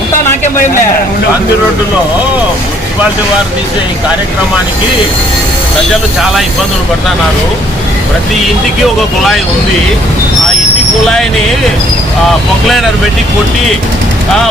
ఉంటా నాకేం భయం గాంధీ రోడ్డులో మున్సిపాలిటీ వారు తీసే ఈ కార్యక్రమానికి ప్రజలు చాలా ఇబ్బందులు పడుతున్నారు. ప్రతి ఇంటికి ఒక కుళాయి ఉంది. ఆ ఇంటి కుళాయిని పొక్లైనర్ పెట్టి కొట్టి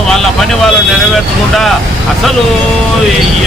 వాళ్ళ పని వాళ్ళు నెరవేర్చకుండా అసలు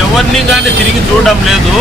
ఎవరిని కానీ తిరిగి చూడడం లేదు.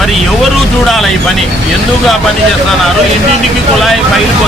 మరి ఎవరు చూడాలి ఈ పని? ఎందుకు ఆ పని చేస్తున్నారు? ఇంటింటికి కుళాయి పగిలిపోతే ఒక్కొక్కరికి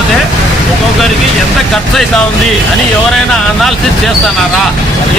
ఎంత ఖర్చు అవుతా ఉంది అని ఎవరైనా అనాలిసిస్ చేస్తున్నారా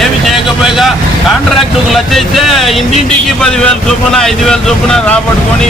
ఏమి చేయకపోయిగా కాంట్రాక్టుకు లచ్చైతే ఇంటింటికి పదివేల చొప్పున ఐదు వేల చొప్పున రాబట్టుకొని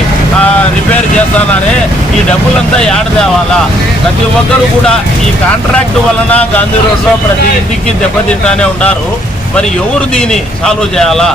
రిపేర్ చేస్తున్నారే ఈ డబ్బులంతా ఏడ తేవాలా? ప్రతి ఒక్కరు కూడా ఈ కాంట్రాక్ట్ వలన గాంధీ రోడ్లో ప్రతి ఇంటికి దెబ్బతింటానే ఉన్నారు మరి ఎవరు దీన్ని సాల్వ్ చేయాలా?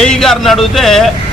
ఏఈ గారిని అడిగితే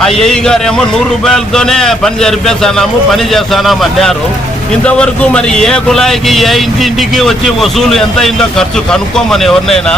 ఆ ఏఈ గారు ఏమో నూరు రూపాయలతోనే పని జరిపేస్తానాము పని చేస్తానాము అన్నారు. ఇంతవరకు మరి ఏ కుళాయికి ఏ ఇంటింటికి వచ్చి వసూలు ఎంత అయిందో ఖర్చు కనుక్కోమని ఎవరినైనా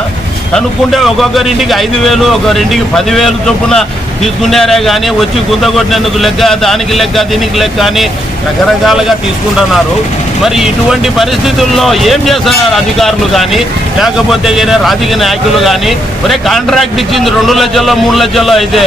కనుక్కుంటే ఒక్కొక్కరింటికి ఐదు వేలు ఒకరింటికి పదివేలు చొప్పున తీసుకున్నారే కానీ వచ్చి గుంత కొట్టినందుకు లెక్క దానికి లెక్క దీనికి లెక్క అని రకరకాలుగా తీసుకుంటున్నారు. మరి ఇటువంటి పరిస్థితుల్లో ఏం చేస్తున్నారు అధికారులు కానీ లేకపోతే ఏదైనా రాజకీయ నాయకులు కానీ ఒరే కాంట్రాక్ట్ ఇచ్చింది రెండు లక్షల్లో మూడు లక్షల్లో అయితే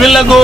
వీళ్ళకు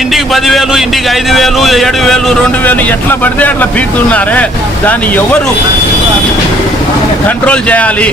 ఇంటికి పదివేలు ఇంటికి ఐదు వేలు ఏడు వేలు రెండు వేలు ఎట్లా పడితే అట్లా పీకుతున్నారే? దాన్ని ఎవరు కంట్రోల్ చేయాలి?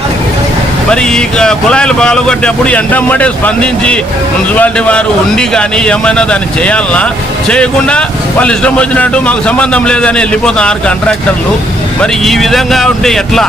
మరి ఈ కుళాయిలు పాల్గొట్టేప్పుడు ఎంటమ్మడే స్పందించి మున్సిపాలిటీ వారు ఉండి కానీ ఏమైనా దాన్ని చేయాలన్నా చేయకుండా వాళ్ళు ఇష్టం వచ్చినట్టు మాకు సంబంధం లేదని వెళ్ళిపోతున్నారు కాంట్రాక్టర్లు. మరి ఈ విధంగా ఉంటే ఎట్లా?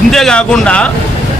ఇంతే కాకుండా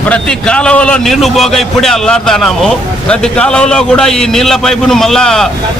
ప్రతి కాలువలో నీళ్ళు పోక ఇప్పుడే అల్లాడుతున్నాము ప్రతి కాలువలో కూడా ఈ నీళ్ళ పైపును మళ్ళా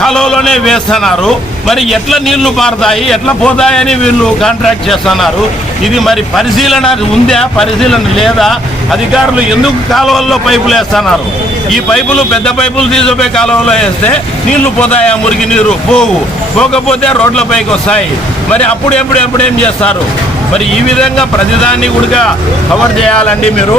కాలువలోనే వేస్తున్నారు. మరి ఎట్లా నీళ్ళు పారుతాయి ఎట్లా పోతాయని వీళ్ళు కాంట్రాక్ట్ చేస్తున్నారు. ఇది మరి పరిశీలన ఉందా పరిశీలన లేదా? అధికారులు ఎందుకు కాలువల్లో పైపులు వేస్తున్నారు? ఈ పైపులు పెద్ద పైపులు తీసుకుపోయి కాలువలో వేస్తే నీళ్ళు పోతాయా? మురికి నీరు పోవు. పోకపోతే రోడ్లపైకి వస్తాయి. మరి అప్పుడు ఎప్పుడు ఎప్పుడు ఏం చేస్తారు? మరి ఈ విధంగా ప్రతిదాన్ని కూడా కవర్ చేయాలండి మీరు.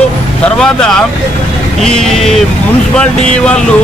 తర్వాత ఈ మున్సిపాలిటీ వాళ్ళు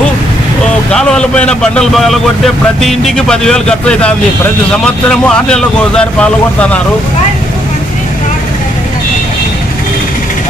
కాలువల పైన బండలు పగలగొట్టే కొడితే ప్రతి ఇంటికి పదివేలు ఖర్చు అవుతుంది. ప్రతి సంవత్సరము ఆరు నెలలకు ఒకసారి పాల్గొడుతున్నారు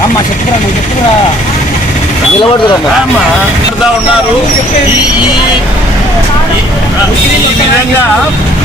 అమ్మ చెప్పురా నువ్వు ఉన్నారు? ఈ విధంగా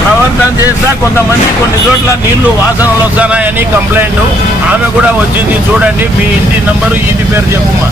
ప్రవర్తన చేస్తా కొంతమంది కొన్ని చోట్ల నీళ్ళు వాసనలు వస్తున్నాయని కంప్లైంట్ ఆమె కూడా వచ్చింది చూడండి మీ ఇంటి నంబరు ఇంటి పేరు చెప్పుమా.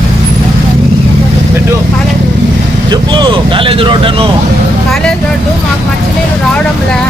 పెట్టు. చెప్పు కాలేజీ రోడ్డును. కాలేజ్ రోడ్డు మాకు మంచినీళ్ళు రావడంలే.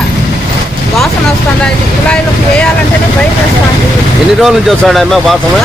వాసన వస్తుంది? కుళాయిలకు వేయాలంటేనే భయం వేస్తుంది. ఎన్ని రోజుల నుంచి వస్తాడమ్మా వాసన?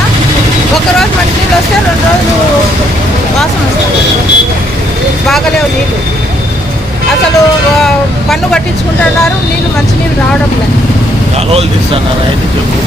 ఒకరోజు మంచినీళ్ళు వస్తే రెండు రోజులు వాసన వస్తుంది. బాగలేవు నీళ్ళు. అసలు పన్ను కట్టించుకుంటున్నారు నీళ్ళు మంచినీళ్ళు రావడం లేదు. కాలువలు తీస్తున్నారా? ఇది చెప్పు?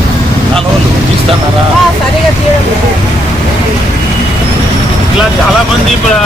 కాలువలు తీస్తున్నారా? సరిగా తీయడం ఇట్లా చాలా మంది ప్ర-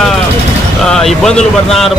ఆ, ఇబ్బందులు పడుతున్నారు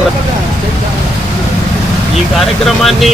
ఈ కార్యక్రమాన్ని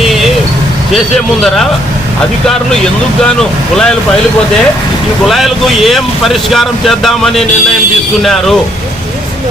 చేసే ముందర అధికారులు ఎందుకు గాను కుళాయిలు పగిలిపోతే ఈ కుళాయిలకు ఏం పరిష్కారం చేద్దామని నిర్ణయం తీసుకున్నారు?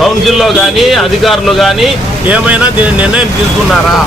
కౌన్సిల్లో కానీ అధికారులు కానీ ఏమైనా దీని నిర్ణయం తీసుకున్నారా?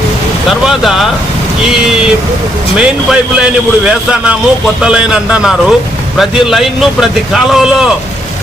తర్వాత ఈ మెయిన్ పైప్ లైన్ ఇప్పుడు వేస్తున్నాము కొత్త లైన్ అంటున్నారు. ప్రతి లైన్ను ప్రతి కాలువలో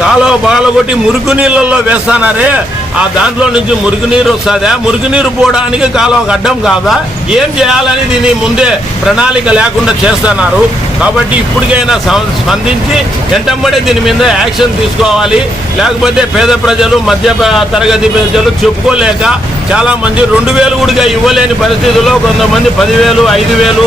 కాలువ బాలగొట్టి మురుగు నీళ్ళల్లో వేస్తున్నారే. ఆ దాంట్లో నుంచి మురుగునీరు వస్తుందా? మురుగునీరు పోవడానికి కాలం అడ్డం కాదా? ఏం చేయాలని దీని ముందే ప్రణాళిక లేకుండా చేస్తున్నారు. కాబట్టి ఇప్పటికైనా స్పందించి వెంటబడే దీని మీద యాక్షన్ తీసుకోవాలి. లేకపోతే పేద ప్రజలు మధ్య తరగతి ప్రజలు చెప్పుకోలేక చాలామంది రెండు వేలు కూడా ఇవ్వలేని పరిస్థితుల్లో కొంతమంది పదివేలు ఐదు వేలు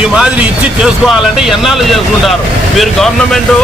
ఈ మాదిరి ఇచ్చి చేసుకోవాలంటే ఎన్నాళ్ళు చేసుకుంటారు? మీరు గవర్నమెంట్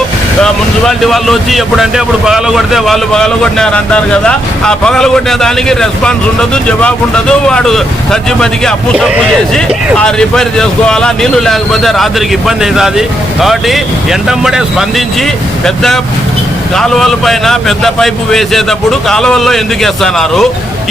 మున్సిపాలిటీ వాళ్ళు వచ్చి ఎప్పుడంటే అప్పుడు పగలగొడితే వాళ్ళు పగలగొట్టినారు అంటారు కదా. ఆ పగలగొట్టిన దానికి రెస్పాన్స్ ఉండదు జవాబు ఉండదు. వాడు సత్యపతికి అప్పు సప్పు చేసి ఆ రిపేర్ చేసుకోవాలా నీళ్ళు లేకపోతే రాత్రికి ఇబ్బంది అవుతుంది. కాబట్టి ఎంటమ్మడే స్పందించి పెద్ద కాలువల పైన పెద్ద పైపు వేసేటప్పుడు కాలువల్లో ఎందుకు వేస్తున్నారు?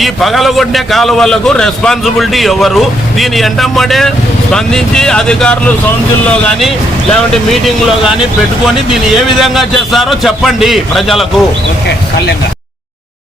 ఈ పగలగొట్టిన కాలువలకు రెస్పాన్సిబిలిటీ ఎవరు? దీని ఎంటమ్మడే స్పందించి అధికారులు కౌన్సిల్లో కానీ లేకుంటే మీటింగ్లో కానీ పెట్టుకొని దీన్ని ఏ విధంగా చేస్తారో చెప్పండి ప్రజలకు. ఓకే